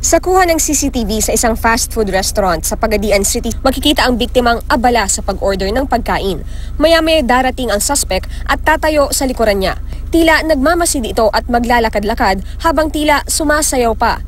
Sa kuha ng CCTV sa isang fast food restaurant sa Pagadian City, makikita ang biktimang abala sa pag-order ng pagkain. Maya-maya darating ang suspect at tatayo sa likuran niya. Tila nagmamasid ito at maglalakad-lakad habang tila sumasayaw pa.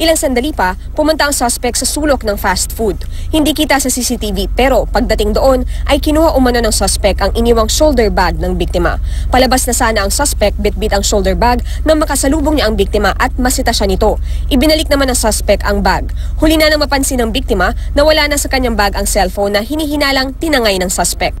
Ilang sandali pa, pumunta ang suspect sa sulok ng fast food. Hindi kita sa CCTV pero pagdating doon ay kinuha umano ng suspect ang iniwang shoulder bag ng biktima. Palabas na sana ang suspect bitbit ang shoulder bag nang makasalubong niya ang biktima at masita siya nito. Ibinalik naman ng suspect ang bag. Huli na nang mapansin ng biktima na wala na sa kanyang bag ang cellphone na hinihinalang tinangay ng suspect.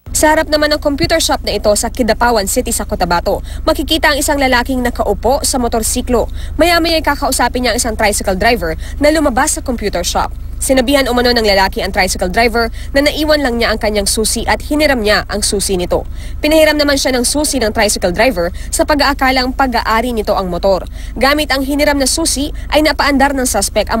Sa harap naman ng computer shop na ito sa Kidapawan City sa Cotabato, makikita ang isang lalaking nakaupo sa motorsiklo. Maya-maya kakausapin niya ang isang tricycle driver na lumabas sa computer shop. Sinabihan umano ng lalaki ang tricycle driver na naiwan lang niya ang kanyang susi at hiniram niya ang susi nito. Pinahiram naman siya ng susi ng tricycle driver sa pag-aakalang pag-aari nito ang motor. Gamit ang hiniram na susi ay napaandar ng suspect ang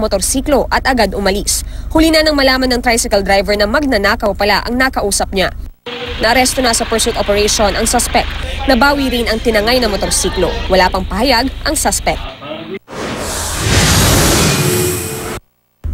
motorsiklo at agad umalis. Huli na nang malaman ng tricycle driver na magnanakaw pala ang nakausap niya. Naaresto na sa pursuit operation ang suspect. Nabawi rin ang tinangay na motorsiklo. Wala pang pahayag ang suspect.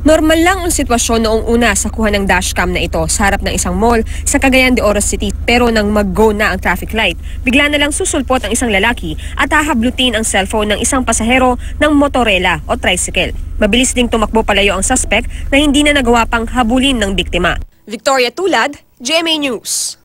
Normal lang ang sitwasyon noong una sa kuha ng dashcam na ito sa harap ng isang mall sa Cagayan de Oro City pero nang mag-go na ang traffic light, bigla na lang susulpot ang isang lalaki at hahablutin ang cellphone ng isang pasahero ng motorela o tricycle. Mabilis ding tumakbo palayo ang suspect na hindi na nagawa pang habulin ng biktima. Victoria Tulad, GMA News.